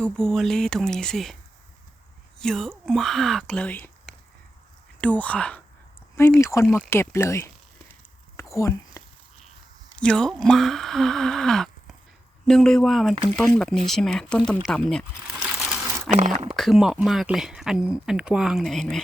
ดูบัวลี่ตรงนี้สิ เยอะมากเลย ดูค่ะ ไม่มีคนมาเก็บเลย ทุกคน เยอะมากเนื่องด้วยว่ามันเป็นต้นแบบนี้ใช่ไหมต้นต่ำๆเนี่ย อันนี้คือเหมาะมากเลย อันอันกว้างเนี่ยเห็นไหม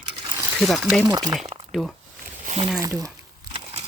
คือแบบได้หมดเลย ดูนี่นะดู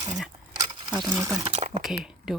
นี่นะเอาตรงนี้ก่อนโอเค ดู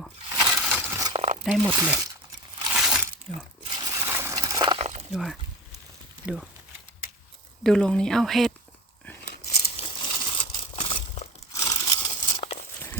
ได้หมดเลยดู ดูอะดู ดูลงนี้เอาเห็ด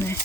นะ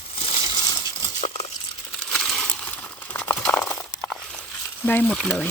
ได้หมดเลย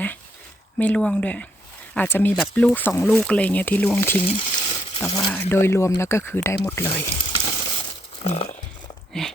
นะไม่ล่วงด้วย อาจจะมีแบบลูกสองลูกอะไรเงี้ยที่ล่วงทิ้ง แต่ว่าโดยรวมแล้วก็คือได้หมดเลยนี่นะ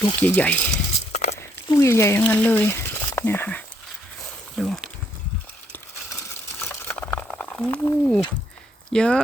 ลูกใหญ่ๆลูกใหญ่ๆทั้งนั้นเลยเนี่ยค่ะ ดูโอ้เยอะ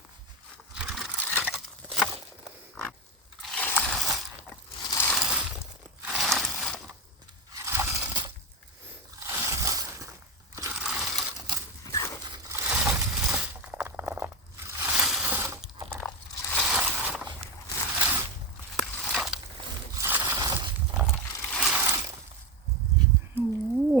โอ้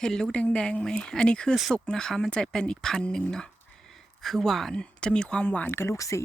เห็นลูกแดงๆไหม อันนี้คือสุกนะคะ มันจะเป็นอีกพันหนึ่งเนาะ คือหวาน จะมีความหวานกับลูกสี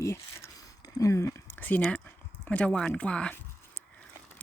อืม สีนะ มันจะหวานกว่า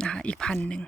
นะคะ อีกพันหนึ่ง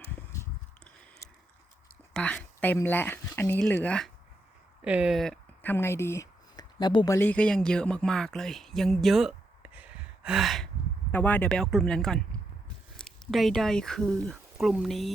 ปะเต็มแล้วอันนี้เหลือ เออทำไงดี แล้วบลูเบอร์รี่ก็ยังเยอะมากๆเลย ยังเยอะ แต่ว่าเดี๋ยวไปเอากลุ่มนั้นก่อน ใดๆคือกลุ่มนี้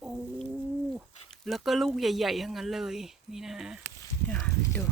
โอ้ แล้วก็ลูกใหญ่ๆทั้งนั้นเลย นี่นะเนี่ยดู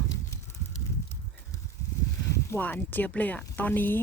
หวานเจี๊ยบเลยอะตอนนี้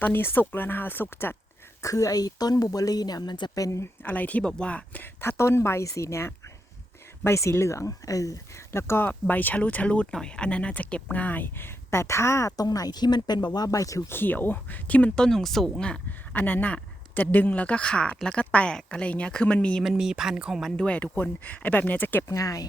ตอนนี้สุกแล้วนะคะ สุกจัดคือไอ้ต้นบูเบอรี่เนี่ยมันจะเป็นอะไรที่แบบว่า ถ้าต้นใบสีเนี้ยใบสีเหลืองเออแล้วก็ใบชะลูดชะลูดหน่อย อันนั้นน่าจะเก็บง่าย แต่ถ้าตรงไหนที่มันเป็นแบบว่าใบเขียวๆที่มันต้นสูงๆอะ อันนั้นอะ จะดึงแล้วก็ขาดแล้วก็แตกอะไรเงี้ย คือมันมีมันมีพันธุ์ของมันด้วยทุกคน ไอ้แบบเนี้ยจะเก็บง่าย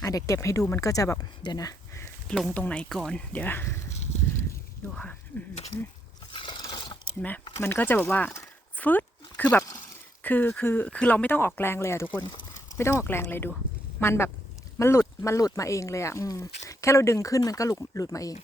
อะเดี๋ยวเก็บให้ดูมันก็จะแบบเดี๋ยวนะ ลงตรงไหนก่อน เดี๋ยว ดูค่ะเห็นไหมมันก็จะแบบว่าฟึดคือแบบ คือคือคือเราไม่ต้องออกแรงเลยอะทุกคน ไม่ต้องออกแรงเลยดู มันแบบมันหลุดมันหลุดมาเองเลยอะอืมแค่เราดึงขึ้นมันก็หลุดหลุดมาเอง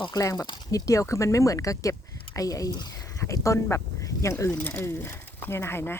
ออกแรงแบบนิดเดียวคือมันไม่เหมือนกับเก็บไอไอไอต้นแบบ อย่างอื่นนะเออเนี่ยนะเห็นไหม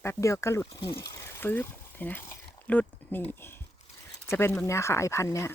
แป๊บเดียวก็หลุดนี่ฟืบเห็นไหมหลุดนี่ จะเป็นแบบนี้ค่ะไอพันธุ์เนี่ย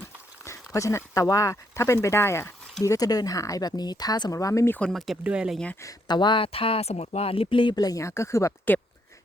เพราะฉะนั้นแต่ว่าถ้าเป็นไปได้อะดีก็จะเดินหาไอแบบนี้ ถ้าสมมติว่าไม่มีคนมาเก็บด้วยอะไรเงี้ย แต่ว่าถ้าสมมติว่ารีบๆอะไรเงี้ย ก็คือแบบเก็บ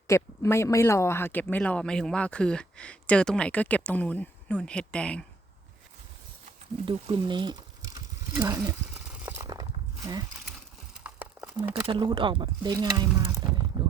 เก็บไม่ไม่รอค่ะ เก็บไม่รอหมายถึงว่าคือ เจอตรงไหนก็เก็บตรงนู้นนู่นเห็ดแดง ดูกลุ่มนี้เนี่ยนะ มันก็จะรูดออกแบบได้ง่ายมากเลยดู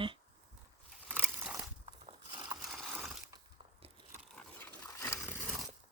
นะ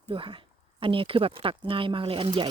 ดูค่ะ อันนี้คือแบบตักง่ายมากเลยอันใหญ่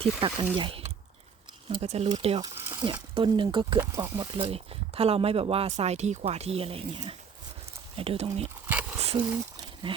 ที่ตักอันใหญ่ มันก็จะรูดได้ออก เนี่ย ต้นหนึ่งก็เกือบออกหมดเลย ถ้าเราไม่แบบว่าซ้ายที่ขวาที่อะไรเงี้ยไปดูตรงนี้ฟืบนะ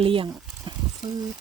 เกลี้ยงฟืบ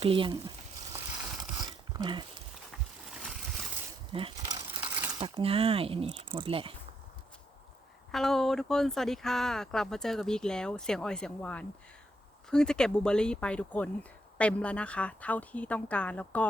เกลี้ยงนะนะตักง่ายอันนี้หมดแหละฮัลโหลทุกคนสวัสดีค่ะ กลับมาเจอกับบีอีกแล้ว เสียงอ่อยเสียงหวาน เพิ่งจะเก็บบูเบอร์รี่ไปทุกคนเต็มแล้วนะคะ เท่าที่ต้องการแล้วก็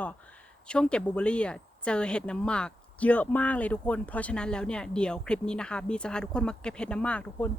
ช่วงเก็บบูเบอร์รี่อะเจอเห็ดน้ำหมากเยอะมากเลยทุกคน เพราะฉะนั้นแล้วเนี่ยเดี๋ยวคลิปนี้นะคะ บีจะพาทุกคนมาเก็บเห็ดน้ำหมากทุกคน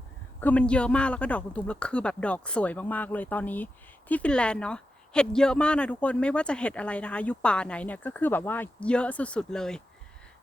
คือมันเยอะมากแล้วก็ดอกตุ่มๆแล้วคือแบบดอกสวยมากๆเลยตอนนี้ ที่ฟินแลนด์เนาะเห็ดเยอะมากนะทุกคนไม่ว่าจะเห็ดอะไรนะคะอยู่ป่าไหนเนี่ยก็คือแบบว่าเยอะสุดๆเลย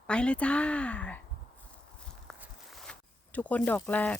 ไปเลยจ้า ทุกคนดอกแรก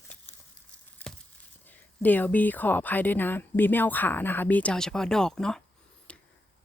เดี๋ยวบีขออภัยด้วยนะ บีไม่เอาขานะคะ บีจะเอาเฉพาะดอกเนาะ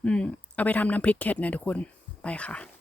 อืมเอาไปทำน้ำพริกเห็ดนะทุกคนไปค่ะ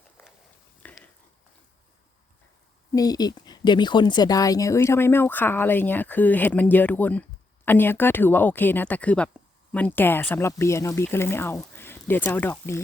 นี่อีก เดี๋ยวมีคนเสียดายไงเอ้ยทำไมไม่เอาขาอะไรเงี้ยคือเห็ดมันเยอะทุกคน อันเนี้ยก็ถือว่าโอเคนะ แต่คือแบบมันแก่สำหรับเบียร์เนาะบีก็เลยไม่เอา เดี๋ยวจะเอาดอกนี้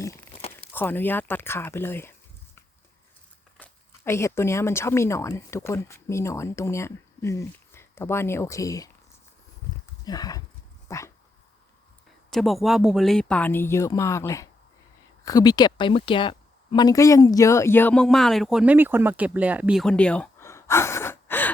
ขออนุญาตตัดขาไปเลย ไอเห็ดตัวเนี้ยมันชอบมีหนอน ทุกคนมีหนอนตรงเนี้ย อืม แต่ว่าอันนี้โอเคนะคะไปจะบอกว่าบูเบอร์รี่ป่านี้เยอะมากเลย คือบีเก็บไปเมื่อกี้ มันก็ยังเยอะเยอะมากๆเลยทุกคนไม่มีคนมาเก็บเลยอะบีคนเดียว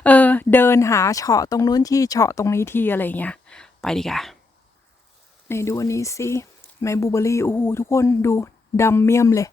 เออ เดินหาเฉาะตรงนู้นที่เฉาะตรงนี้ที่อะไรเงี้ย ไปดีกว่าไหนดูอันนี้สิไม้บลูเบอร์รี่โอ้โหทุกคนดูดำเมี่ยมเลย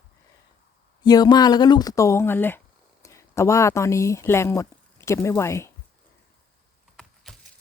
เยอะมากแล้วก็ลูกโตๆงั้นเลย แต่ว่าตอนนี้แรงหมดเก็บไม่ไหว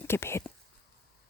เก็บเห็ด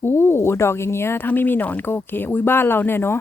อู้ดอกอย่างเงี้ย ถ้าไม่มีหนอนก็โอเค อุ้ยบ้านเราเนี่ยเนาะ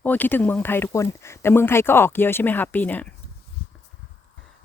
โอ้คิดถึงเมืองไทยทุกคน แต่เมืองไทยก็ออกเยอะใช่ไหมคะปีเนี้ย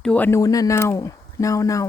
ดูอันนู้นน่ะเน่า เน่าเน่า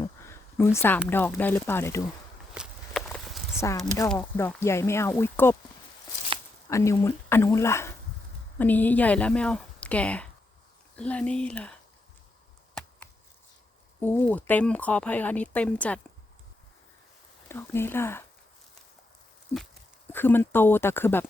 นู้นสามดอกได้หรือเปล่าเดี๋ยวดูสามดอกดอกใหญ่ไม่เอาอุ้ยกบ อันนิ้วมุนอันนู้นล่ะ อันนี้ใหญ่แล้วไม่เอาแก่แล้วนี่ล่ะอู้เต็มขออภัยค่ะอันนี้เต็มจัด ดอกนี้ล่ะ คือมันโตแต่คือแบบ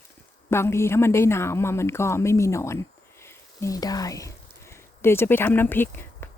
บางทีถ้ามันได้น้ำมามันก็ไม่มีหนอน นี่ได้ เดี๋ยวจะไปทำน้ำพริก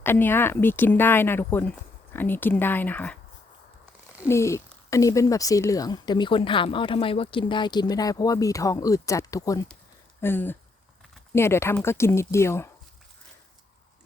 อันเนี้ยบีกินได้นะทุกคน อันนี้กินได้นะคะ นี่อันนี้เป็นแบบสีเหลืองเดี๋ยวมีคนถาม เอ้าทำไมว่ากินได้กินไม่ได้ เพราะว่าบีท้องอืดจัดทุกคน เออ เนี่ยเดี๋ยวทำก็กินนิดเดียว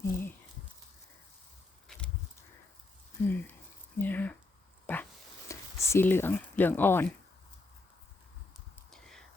นี่อืมเนี่ยฮะไปสีเหลืองเหลืองอ่อน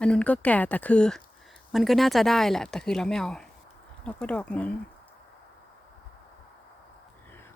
นนู้นก็แก่แต่คือ มันก็น่าจะได้แหละ แต่คือเราไม่เอา แล้วก็ดอกนั้น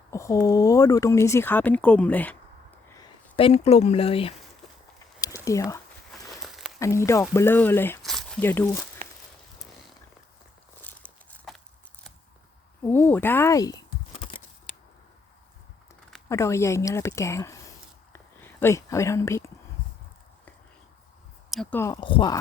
โอ้โห ดูตรงนี้สิคะเป็นกลุ่มเลย เป็นกลุ่มเลย เดี๋ยว อันนี้ดอกเบลเลอร์เลย เดี๋ยวดูอู้ได้เอาดอกใหญ่เงี้ยเราไปแกง เอ้ย เอาไปทำน้ำพริก แล้วก็ขวา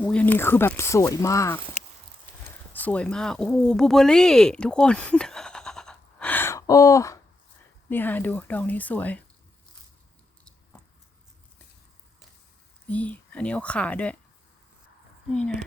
อุ้ยอันนี้คือแบบสวยมาก สวยมาก โอ้โหบูเบอรี่ ทุกคน โอ้นี่ฮะดูดอกนี้สวย นี่ อันนี้เอาขาด้วย นี่นะ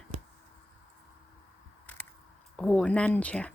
โอ้โหแนั่นเชีย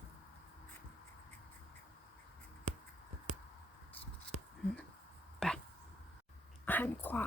ไปหันขวา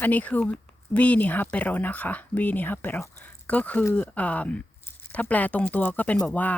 อันนี้คือวีนี่ฮะเปโรนะคะวีนี่ฮะเปโรก็คืออถ้าแปลตรงตัวก็เป็นแบบว่า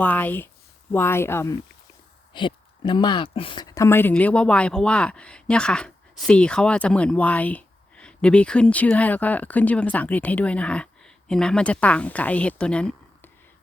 วายวายเห็ดน้ำหมากทำไมถึงเรียกว่าวายเพราะว่าเนี่ยค่ะ สีเขาอาจจะเหมือนวายเดี๋ยวบีขึ้นชื่อให้แล้วก็ขึ้นชื่อเป็นภาษาอังกฤษให้ด้วยนะคะ เห็นไหมมันจะต่างกับไอเห็ดตัวนั้น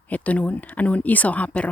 เห็ดตัวนู้นอันนู้นอีโซฮาเปโร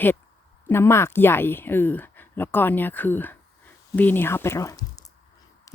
เห็ดน้ำหมากใหญ่เออแล้วก็อนเนี้ยคือ วีนี่ฮาเปโร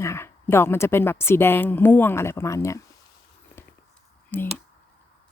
นะคะดอกมันจะเป็นแบบสีแดงม่วงอะไรประมาณเนี้ยนี่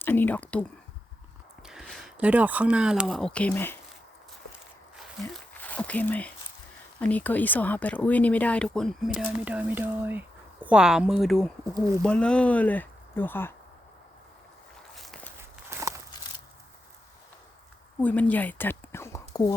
อันนี้ดอกตุ่มแล้วดอกข้างหน้าเราอะโอเคไหมเนี่ยโอเคไหมอันนี้ก็อิโซฮาเปโรอุ้ยนนี้ไม่ได้ทุกคนไม่ได้ไม่ได้ไม่ได้ ขวามือดูโอ้โหเบลเลอร์เลยดูค่ะอุ้ยมันใหญ่จัดกลัว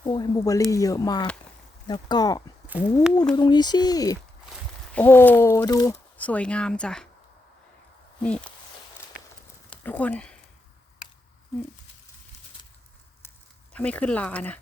โอ้ยบูเบอรี่เยอะมาก แล้วก็โอ้ดูตรงนี้สิ โอ้โดูสวยงามจ้ะ นี่ ทุกคน ถ้าไม่ขึ้นลานะ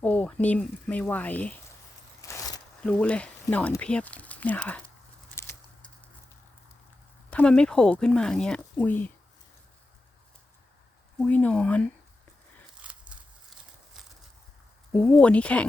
โอ้ นิ่มไม่ไหว รู้เลย หนอนเพียบเนี่ยค่ะ ถ้ามันไม่โผล่ขึ้นมาอย่างเงี้ย อุ้ย อุ้ยนอนอู้อันนี้แข็ง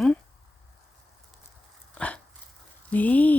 นี่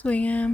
สวยงาม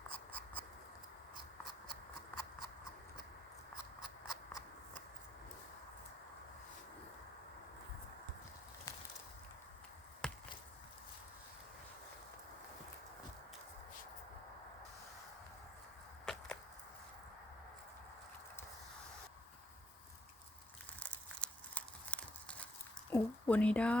โอ้ วันนี้ได้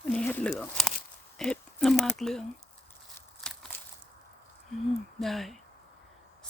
อันนี้เห็ดเหลือง เห็ดน้ำมากเหลือง อืม ได้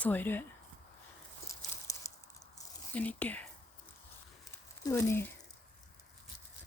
สวยด้วย อันนี้แก่ตัวนี้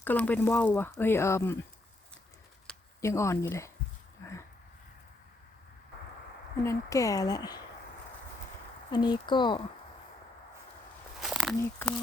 กำลังเป็นว่าววะเอ้ยเอิมยังอ่อนอยู่เลยอันนั้นแก่แล้ว อันนี้ก็ อันนี้ก็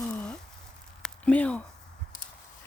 ไม่เอา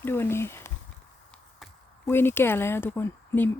ดูอันนี้วินี่แก่แล้วนะทุกคนนิ่ม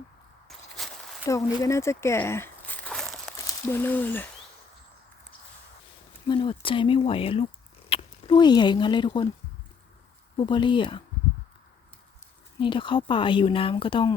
ดอกนี้ก็น่าจะแก่เบลเลอร์เลย มันอดใจไม่ไหวอะลูกลูกใหญ่ๆงั้นเลยทุกคนบูเบอรี่อะนี่ถ้าเข้าป่าหิวน้ำก็ต้อง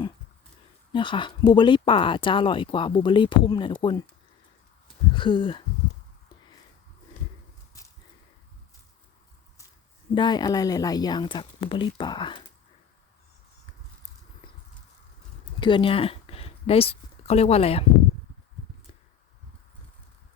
นะคะบูเบอรี่ป่าจะอร่อยกว่าบูเบอรี่พุ่มนะทุกคน คือ ได้อะไรหลาย ๆ อย่างจากบลูเบอรี่ป่าคืออันเนี้ยได้เขาเรียกว่าอะไรอะ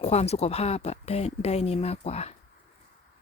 ความสุขภาพอะได้ได้นี้มากกว่า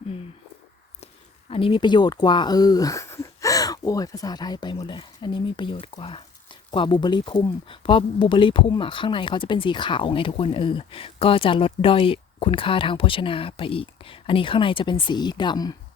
อืม อันนี้มีประโยชน์กว่า เออ โอ้ยภาษาไทยไปหมดเลย อันนี้มีประโยชน์กว่า กว่าบลูเบอรี่พุ่ม เพราะบลูเบอร์รี่พุ่มอะข้างในเขาจะเป็นสีขาวไงทุกคนเออ ก็จะลดด้อยคุณค่าทางโภชนาไปอีก อันนี้ข้างในจะเป็นสีดำ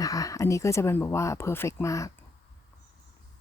นะคะ อันนี้ก็จะเป็นแบบว่าเพอร์เฟกมาก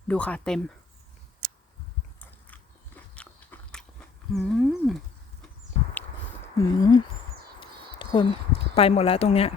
ดูค่ะเต็ม อืม อืม ทุกคนไปหมดแล้วตรงเนี้ย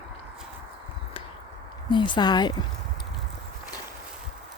นี่ซ้าย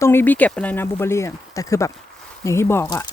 ตรงนี้บี้เก็บไปแล้วนะบูเบอรี่แต่คือแบบ อย่างที่บอกอะ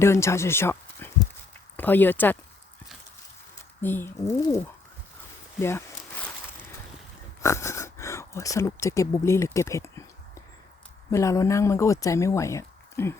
เดินเฉาะเฉาะพอเยอะจัด นี่ อู้ เดี๋ยว โอ้สรุปจะเก็บบุบลี่หรือเก็บเห็ด เวลาเรานั่งมันก็อดใจไม่ไหวอะ่ะอืม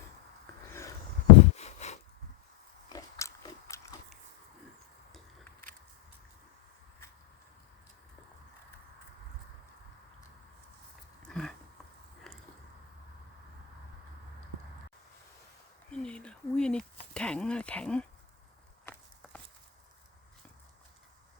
นนี้ละอุ้ยอันนี้แข็งอะแข็ง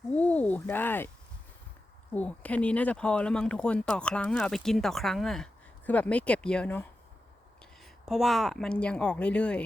อู้ ได้ โอ้แค่นี้น่าจะพอแล้วมั้งทุกคนต่อครั้งอะไปกินต่อครั้งอะคือแบบไม่เก็บเยอะเนาะเพราะว่ามันยังออกเรื่อย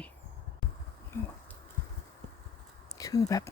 ๆคือแบบ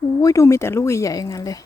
อุ้ยดูมีแต่ลูกใหญ่ๆอย่างนั้นเลย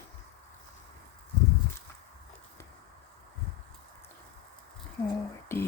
โอ้ดี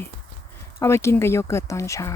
เอาไปกินกับโยเกิร์ตตอนเช้า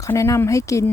เขาแนะนำให้กิน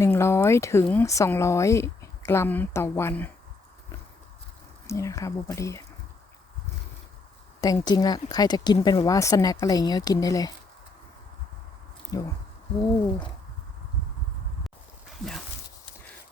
100 ถึง 200 กรัมต่อวัน นี่นะคะบูเบอรี่แต่จริงแล้วใครจะกินเป็นแบบว่าสแน็คอะไรอย่างเงี้ยก็กินได้เลยดูโอ้เดี๋ยว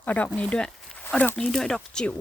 เอาดอกนี้ด้วย เอาดอกนี้ด้วยดอกจิ๋ว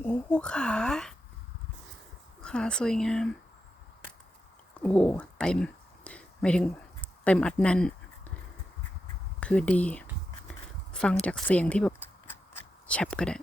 โอ้ขาขาสวยงาม โอ้เต็ม ไม่ถึงเต็มอัดแน่น คือดี ฟังจากเสียงที่แบบแชบก็ได้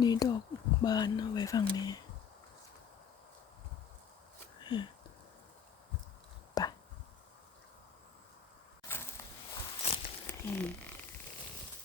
นี่ดอกบานเอาไว้ฝั่งนี้ไป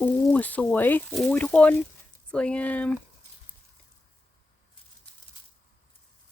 อู้สวย อู้ทุกคน สวยงาม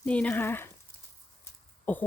นี่นะคะ อ้โห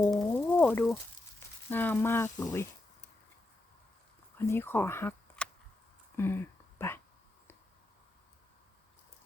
ดูงามมากเลยวันนี้ขอฮัก อืม ไป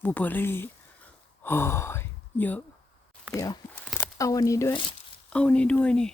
บูเบอรี่โอ้ยเยอะ เดี๋ยว เอาอันนี้ด้วย เอาอันนี้ด้วยนี่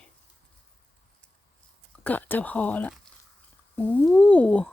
กะจะพอละอู้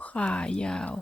ขายาว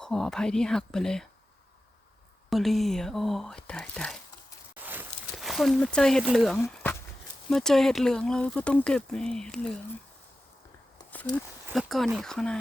ขออภัยที่หักไปเลยเบอร์รี่อะโอ้ยตายตายคนมาเจอเห็ดเหลือง มาเจอเห็ดเหลืองเราก็ต้องเก็บไงเห็ดเหลืองฟึบแล้วก็นี่ข้างหน้า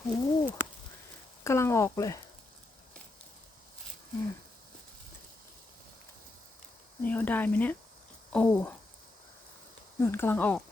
โอ้กำลังออกเลยอืมนี่เขาได้ไหมเนี่ย โอ้หนุนกำลังออก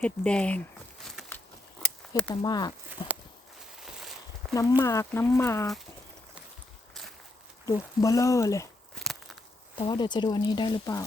เห็ดแดง เห็ดน้ำมาก น้ำหมาก น้ำหมาก ดูเบลเลอร์เลย แต่ว่าเดี๋ยวจะดูอันนี้ได้หรือเปล่า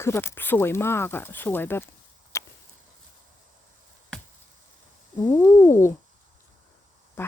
คือแบบสวยมากอะสวยแบบอู้ไป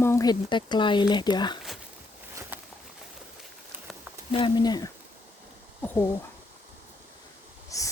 มองเห็นแต่ไกลเลยเดี๋ยว ได้ไหมเนี่ย โอ้โห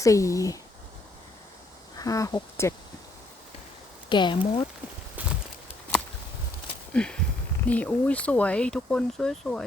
สี่ห้าหกเจ็ดแก่มด นี่อุ้ยสวยทุกคนสวยสวย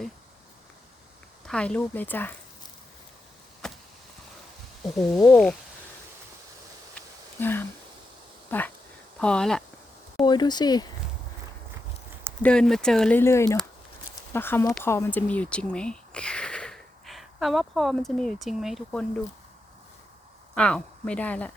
ๆถ่ายรูปเลยจ้ะ โอ้โห งามไปพอละ โอ้ยดูสิ เดินมาเจอเรื่อย ๆ เนาะแล้วคำว่าพอมันจะมีอยู่จริงไหมคำว่าพอมันจะมีอยู่จริงไหมทุกคนดู อ้าว ไม่ได้ละ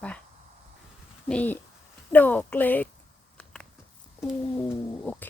ไปนี่ ดอกเล็กอู้ เค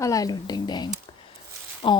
อะไรหลุนแดงๆ อ๋อ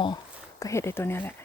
ก็เห็ดไอตัวเนี้ยแหละ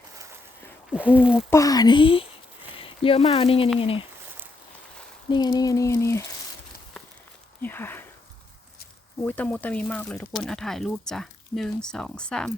โอ้โห ป่านี้ เยอะมาก นี่ไง นี่ไง นี่นี่ไง นี่ไง นี่ไง นี่นี่ค่ะ อุ้ยตะมุตะมีมากเลยทุกคนอะถ่ายรูปจ้ะหนึ่งสองสาม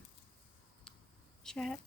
แชะ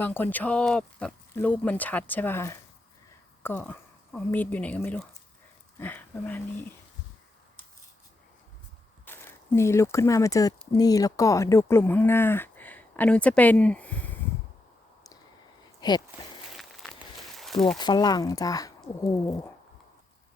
บางคนชอบแบบรูปมันชัดใช่ป่ะคะก็เอมีดอยู่ไหนก็ไม่รู้ อะประมาณนี้ นี่ลุกขึ้นมามาเจอนี่แล้วก็ดูกลุ่มข้างหน้า อันนู้นจะเป็น เห็ดปลวกฝรั่งจ้ะ โอ้โห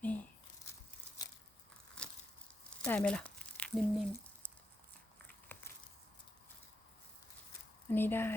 นี่ ได้ไหมล่ะ นิ่มๆ อันนี้ได้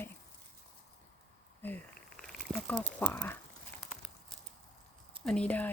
เออ แล้วก็ขวา อันนี้ได้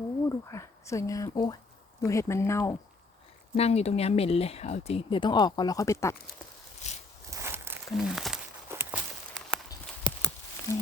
อ้ดูค่ะ สวยงาม โอ้ดูเห็ดมันเน่า นั่งอยู่ตรงเนี้ยเหม็นเลยเอาจริง เดี๋ยวต้องออกก่อนแล้วค่อยไปตัดก็นี่นี่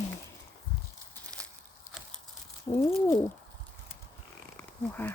โอ้ดูค่ะ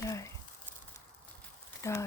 ได้ ได้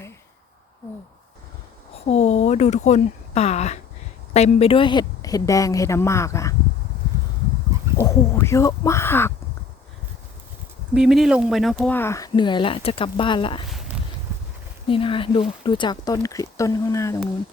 โอ้โหดูทุกคนป่า เต็มไปด้วยเห็ดเห็ดแดงเห็ดน้ำหมากอะ่ะ โอ้โห เยอะมาก บีไม่ได้ลงไปเนาะเพราะว่าเหนื่อยละจะกลับบ้านละ นี่นะคะดูดูจากต้นคริต้นข้างหน้าตรงนู้น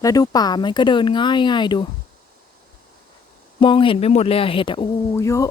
แล้วดูป่ามันก็เดินง่ายง่ายดู มองเห็นไปหมดเลยอะเห็ดอะโอ้เยอะ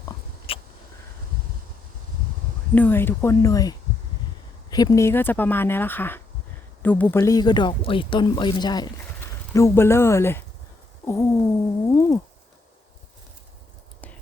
เหนื่อยทุกคนเหนื่อย คลิปนี้ก็จะประมาณนี้ละค่ะ ดูบูเบอรี่ก็ดอกเอ้ยต้นเอ้ยไม่ใช่ ลูกเบลเลอร์เลย โอ้โห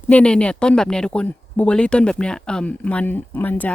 เนี่ยเนี่ยเนี่ยต้นแบบเนี้ยทุกคนบูเบอรี่ต้นแบบเนี้ยเอ่มมันมันจะ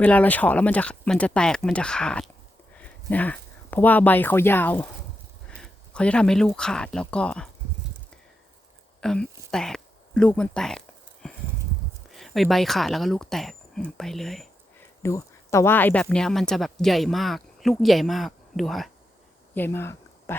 เวลาเราเฉาะแล้วมันจะมันจะแตกมันจะขาดนะเพราะว่าใบเขายาว เขาจะทำให้ลูกขาดแล้วก็เอ่มแตกลูกมันแตกเอ้ยใบขาดแล้วก็ลูกแตกไปเลย ดู แต่ว่าไอแบบเนี้ยมันจะแบบใหญ่มาก ลูกใหญ่มากดูค่ะ ใหญ่มากไป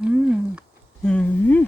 อืมอืม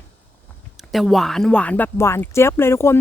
แต่หวานหวานแบบหวานเจี๊ยบเลยทุกคน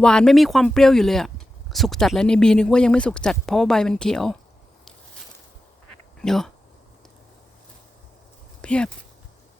หวานไม่มีความเปรี้ยวอยู่เลยอะสุกจัดแล้วในบีนึกว่ายังไม่สุกจัดเพราะว่าใบมันเขียว เดี๋ยวเพียบ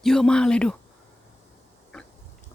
เยอะมากเลยดู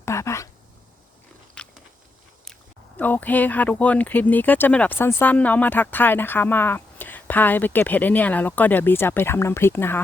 ป่ะป่ะโอเคค่ะทุกคนคลิปนี้ก็จะเป็นแบบสั้นๆเนาะมาทักทายนะคะ มาพาไปเก็บเห็ดไอเนี่ยแล้วแล้วก็เดี๋ยวบีจะไปทำน้ำพริกนะคะ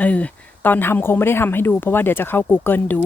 เออ ตอนทำคงไม่ได้ทำให้ดู เพราะว่าเดี๋ยวจะเข้า Google ดู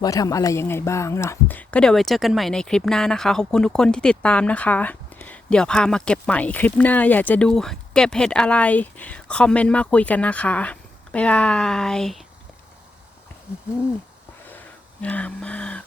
ว่าทำอะไรยังไงบ้างเนาะก็เดี๋ยวไว้เจอกันใหม่ในคลิปหน้านะคะ ขอบคุณทุกคนที่ติดตามนะคะ เดี๋ยวพามาเก็บใหม่คลิปหน้า อยากจะดูเก็บเห็ดอะไร คอมเมนต์มาคุยกันนะคะบ๊ายบายงามมาก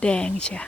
แดงเชีย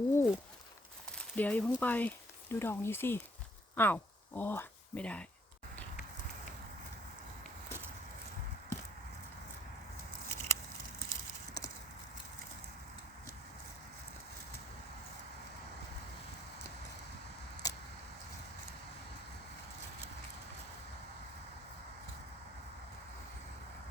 อู้ เดี๋ยวอย่าเพิ่งไปดูดอกนี้สิ อ้าว โอ้ ไม่ได้